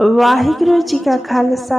ਵਾਹਿਗੁਰੂ ਜੀ ਕਾ ਖਾਲਸਾ,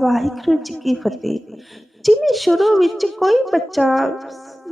ਵਾਹਿਗੁਰੂ ਜੀ ਕੀ ਫਤਿਹ। ਜਿਵੇਂ ਸ਼ੁਰੂ ਵਿੱਚ ਕੋਈ ਬੱਚਾ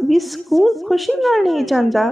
ਵੀ ਸਕੂਲ ਖੁਸ਼ੀ ਨਾਲ ਨਹੀਂ ਜਾਂਦਾ,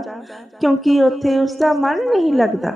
ਕਿਉਂਕਿ ਉੱਥੇ ਉਸ ਦਾ ਮਨ ਨਹੀਂ ਲੱਗਦਾ,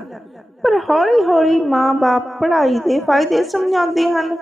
ਪਰ ਹੌਲੀ-ਹੌਲੀ ਮਾਂ-ਬਾਪ ਪੜ੍ਹਾਈ ਦੇ ਫਾਇਦੇ ਸਮਝਾਉਂਦੇ ਹਨ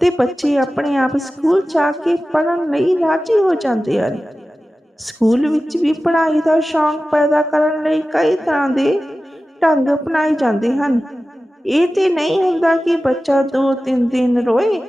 ਤੇ ਬੱਚੇ ਆਪਣੇ ਆਪ ਸਕੂਲ ਜਾ ਕੇ ਪੜ੍ਹਨ ਲਈ ਰਾਜੀ ਹੋ ਜਾਂਦੇ ਹਨ। ਸਕੂਲ ਵਿੱਚ ਵੀ ਪੜ੍ਹਾਈ ਦਾ ਸ਼ੌਂਕ ਪੈਦਾ ਕਰਨ ਲਈ ਕਈ ਤਰ੍ਹਾਂ ਦੇ ਢੰਗ ਅਪਣਾਏ ਜਾਂਦੇ ਹਨ। ਇਹ ਤੇ ਨਹੀਂ ਹੁੰਦਾ ਕਿ ਬੱਚਾ ਦੋ ਤਿੰਨ ਦਿਨ ਰੋਏ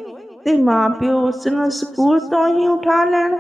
ਤੇ ਮਾਪਿਓ ਉਸ ਨੂੰ ਸਕੂਲ ਤੋਂ ਹੀ ਉਠਾ ਲੈਣ।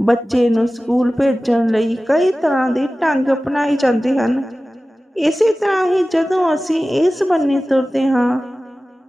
ਬੱਚੇ ਨੂੰ ਸਕੂਲ ਭੇਜਣ ਲਈ ਕਈ ਤਰ੍ਹਾਂ ਦੇ ਢੰਗ ਅਪਣਾਏ ਜਾਂਦੇ ਹਨ। ਇਸੇ ਤਰ੍ਹਾਂ ਹੀ ਜਦੋਂ ਅਸੀਂ ਇਸ ਬੰਨੇ ਤੁਰਦੇ ਹਾਂ,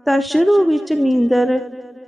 ਤਾਂ ਸ਼ੁਰੂ ਵਿੱਚ ਨੀਂਦਰ,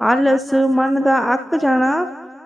ਆਲਸ, ਮਨ ਦਾ ਅੱਕ ਜਾਣਾ,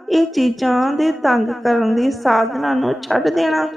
ਇਹ ਚੀਜ਼ਾਂ ਦੇ ਤੰਗ ਕਰਨ ਦੇ ਸਾਧਨਾਂ ਨੂੰ ਛੱਡ ਦੇਣਾ,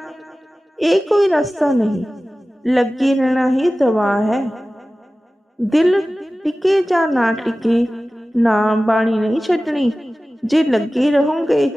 ਇਹ ਕੋਈ ਰਸਤਾ ਨਹੀਂ। ਲੱਗੇ ਰਹਿਣਾ ਹੀ ਦਵਾ ਹੈ। ਦਿਲ ਟਿਕੇ ਜਾਂ ਨਾ ਟਿਕੇ ਨਾਮ ਬਾਣੀ ਨਹੀਂ ਛੱਡਣੀ। ਜੇ ਲੱਗੇ ਰਹੋਗੇ,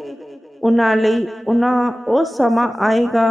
ਉਹਨਾਂ ਲਈ ਉਹਨਾਂ ਉਹ ਸਮਾਂ ਆਏਗਾ,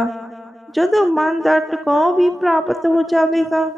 ਜਦੋਂ ਮਨ ਦਾ ਟਿਕਾਉ ਵੀ ਪ੍ਰਾਪਤ ਹੋ ਜਾਵੇਗਾ।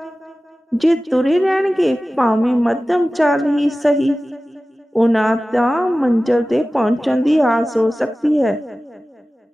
ਜੇ ਤੁਰੇ ਰਹਿਣਗੇ, ਭਾਵੇਂ ਮੱਧਮ ਚਾਲ ਹੀ ਸਹੀ, ਉਹਨਾਂ ਤਾਂ ਮੰਜ਼ਲ ਤੇ ਪਹੁੰਚਣ ਦੀ ਆਸ ਹੋ ਸਕਦੀ ਹੈ।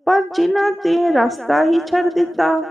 ਪਰ ਜਿਨ੍ਹਾਂ ਤੇ ਰਸਤਾ ਹੀ ਛੱਡ ਦਿੱਤਾ,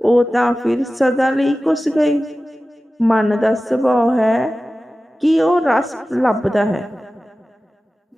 ਉਹ ਤਾਂ ਫਿਰ ਸਦਾ ਲਈ ਕੁਸ ਗਏ। ਮਨ ਦਾ ਸੁਭਾਅ ਹੈ ਕਿ ਉਹ ਰਸ ਲੱਭਦਾ ਹੈ।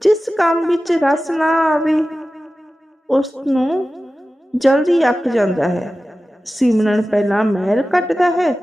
ਜਿਸ ਕੰਮ ਵਿੱਚ ਰਸ ਨਾ ਆਵੇ ਉਸ ਨੂੰ ਜਲਦੀ ਅੱਕ ਜਾਂਦਾ ਹੈ। ਸਿਮਰਨ ਪਹਿਲਾਂ ਮਹਿਲ ਕੱਟਦਾ ਹੈ,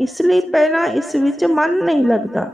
ਇਸ ਲਈ ਪਹਿਲਾਂ ਇਸ ਵਿੱਚ ਮਨ ਨਹੀਂ ਲੱਗਦਾ।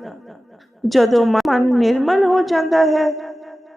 ਜਦੋਂ ਮਨ ਨਿਰਮਲ ਹੋ ਜਾਂਦਾ ਹੈ,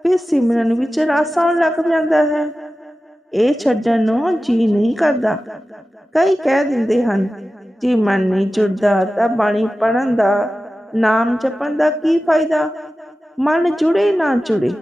ਫਿਰ ਸਿਮਰਨ ਵਿੱਚ ਰਸ ਆਉਣ ਲੱਗ ਜਾਂਦਾ ਹੈ। ਇਹ ਛੱਡਣ ਨੂੰ ਜੀ ਨਹੀਂ ਕਰਦਾ। ਕਈ ਕਹਿ ਦਿੰਦੇ ਹਨ ਜੇ ਮਨ ਨਹੀਂ ਜੁੜਦਾ, ਤਾਂ ਬਾਣੀ ਪੜਨ ਦਾ ਨਾਮ ਜਪਣ ਦਾ ਕੀ ਫਾਇਦਾ? ਮਨ ਜੁੜੇ ਨਾ ਜੁੜੇ,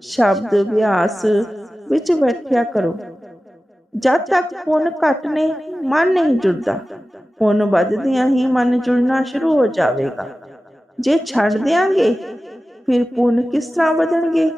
ਸ਼ਬਦ ਅਭਿਆਸ ਵਿੱਚ ਬੈਠਿਆ ਕਰੋ। ਜਦ ਤੱਕ ਪੁੰਨ ਘਟ ਨੇ, ਮਨ ਨਹੀਂ ਜੁੜਦਾ। ਪੁੰਨ ਵੱਧਦਿਆਂ ਹੀ ਮਨ ਜੁੜਨਾ ਸ਼ੁਰੂ ਹੋ ਜਾਵੇਗਾ। ਜੇ ਛੱਡ ਦਿਆਂਗੇ, ਫਿਰ ਪੁੰਨ ਕਿਸ ਤਰ੍ਹਾਂ ਵਧਣਗੇ?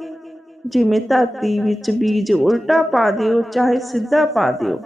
ਜਿਵੇਂ ਧਰਤੀ ਵਿੱਚ ਬੀਜ ਉਲਟਾ ਪਾ ਦਿਓ, ਚਾਹੇ ਸਿੱਧਾ ਪਾ ਦਿਓ,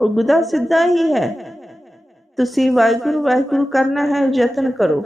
ਉਗਦਾ ਸਿੱਧਾ ਹੀ ਹੈ। ਤੁਸੀਂ ਵਾਹਿਗੁਰੂ ਵਾਹਿਗੁਰੂ ਕਰਨਾ ਹੈ ਯਤਨ ਕਰੋ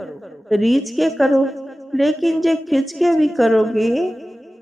ਰੀਚ ਕੇ ਕਰੋ ਲੇਕਿਨ ਜੇ ਖਿੱਚ ਕੇ ਵੀ ਕਰੋਗੇ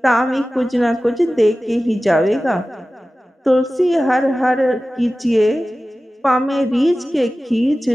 ਤਾਂ ਵੀ ਕੁਝ ਨਾ ਕੁਝ ਦੇ ਕੇ ਹੀ ਜਾਵੇਗਾ ਤੁਲਸੀ ਹਰ ਹਰ ਕੀਚੀਏ ਪਾਵੇਂ ਰੀਚ ਕੇ ਖੀਚ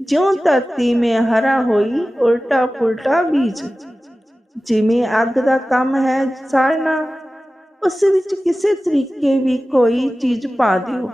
ਜਿਉਂ ਧਰਤੀ ਮੇ ਹਰਾ ਹੋਈ ਉਲਟਾ ਪੁਲਟਾ ਬੀਜ ਜਿਵੇਂ ਅੱਗ ਦਾ ਕੰਮ ਹੈ ਸਾੜਨਾ ਉਸ ਵਿੱਚ ਕਿਸੇ ਤਰੀਕੇ ਵੀ ਕੋਈ ਚੀਜ਼ ਪਾ ਦਿਓ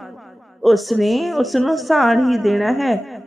ਉਸਨੇ ਉਸ ਨੂੰ ਸਾੜ ਹੀ ਦੇਣਾ ਹੈ।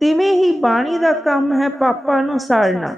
ਤਿਵੇਂ ਹੀ ਬਾਣੀ ਦਾ ਕੰਮ ਹੈ ਪਾਪਾਂ ਨੂੰ ਸਾੜਨਾ।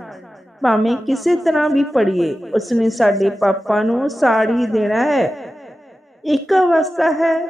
ਭਾਵੇਂ ਕਿਸੇ ਤਰ੍ਹਾਂ ਵੀ ਪੜੀਏ ਉਸਨੇ ਸਾਡੇ ਪਾਪਾਂ ਨੂੰ ਸਾੜ ਹੀ ਦੇਣਾ ਹੈ। ਇੱਕ ਅਵਸਥਾ ਹੈ,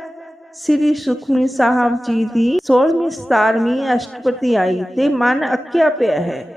ਸ੍ਰੀ ਸੁਖਮਨੀ ਸਾਹਿਬ ਜੀ ਦੀ 16ਵੀਂ 17ਵੀਂ ਅਸ਼ਟਪਤੀ ਆਈ ਤੇ ਮਨ ਅੱਕਿਆ ਪਿਆ ਹੈ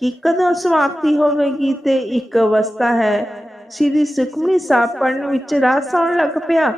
ਕਿ ਕਦੋਂ ਸਮਾਪਤੀ ਹੋਵੇਗੀ ਤੇ ਇੱਕ ਅਵਸਥਾ ਹੈ। ਸ੍ਰੀ ਸੁਖਮਨੀ ਸਾਹਿਬ ਪੜਨ ਵਿੱਚ ਰਸ ਆਉਣ ਲੱਗ ਪਿਆ।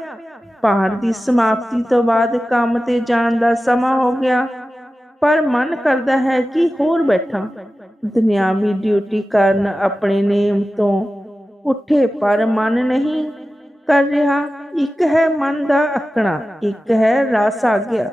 ਪਹਾੜ ਦੀ ਸਮਾਪਤੀ ਤੋਂ ਬਾਅਦ ਕੰਮ ਤੇ ਜਾਣ ਦਾ ਸਮਾਂ ਹੋ ਗਿਆ। ਪਰ ਮਨ ਕਰਦਾ ਹੈ ਕਿ ਹੋਰ ਬੈਠਾਂ। ਦੁਨਿਆਵੀ ਡਿਊਟੀ ਕਰਨ ਆਪਣੇ ਨੇਮ ਤੋਂ ਉੱਠੇ ਪਰ ਮਨ ਨਹੀਂ ਕਰ ਰਿਹਾ। ਇੱਕ ਹੈ ਮਨ ਦਾ ਅਕਣਾ, ਇੱਕ ਹੈ ਰਸ ਆ ਗਿਆ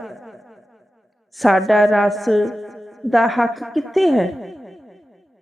ਸਾਡਾ ਰਸ ਦਾ ਹੱਕ ਕਿੱਥੇ ਹੈ?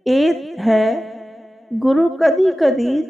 ਇਹ ਹੈ ਗੁਰੂ ਕਦੀ ਕਦੀ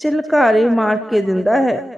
ਚਲਕਾਰੇ ਮਾਰ ਕੇ ਦਿੰਦਾ ਹੈ।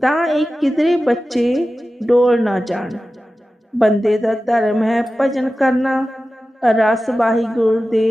ਤਾਂ ਇਹ ਕਿਧਰੇ ਬੱਚੇ ਡੋਲ ਨਾ ਜਾਣ। ਬੰਦੇ ਦਾ ਧਰਮ ਹੈ ਭਜਨ ਕਰਨਾ। ਰਸ ਵਾਹਿਗੁਰੂ ਦੇ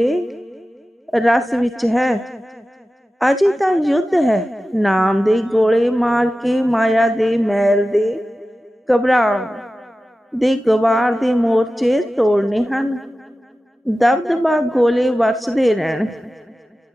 ਰਸ ਵਿੱਚ ਹੈ। ਅਜੇ ਤਾਂ ਯੁੱਧ ਹੈ। ਨਾਮ ਦੇ ਗੋਲੇ ਮਾਰ ਕੇ ਮਾਇਆ ਦੇ ਮੈਲ ਦੇ ਘਬਰਾ ਦੇ ਗਵਾਰ ਦੇ ਮੋਰਚੇ ਤੋੜਨੇ ਹਨ। ਦਬਦਬਾ ਗੋਲੇ ਵਰਸਦੇ ਰਹਿਣ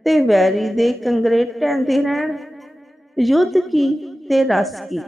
ਤੇ ਵੈਰੀ ਦੇ ਕੰਗਰੇ ਟੈਂਦੇ ਰਹਿਣ। ਯੁੱਧ ਕੀ ਤੇ ਰਸ ਕੀ?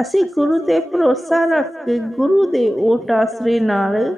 ਅਸੀਂ ਗੁਰੂ ਤੇ ਭਰੋਸਾ ਰੱਖ ਕੇ ਗੁਰੂ ਦੇ ਓਟ ਆਸਰੇ ਨਾਲ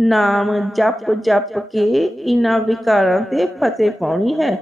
ਨਾਮ ਜਪ ਜਪ ਕੇ ਇਨਾ ਵਿਕਾਰਾਂ ਤੇ ਫਤਿਹ ਪਾਉਣੀ ਹੈ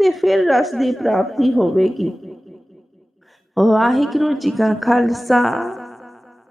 ਤੇ ਫਿਰ ਰਸ ਦੀ ਪ੍ਰਾਪਤੀ ਹੋਵੇਗੀ। ਵਾਹਿਗੁਰੂ ਜੀ ਕਾ ਖਾਲਸਾ,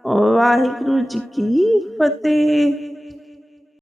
ਵਾਹਿਗੁਰੂ ਜੀ ਕੀ ਫਤਿਹ।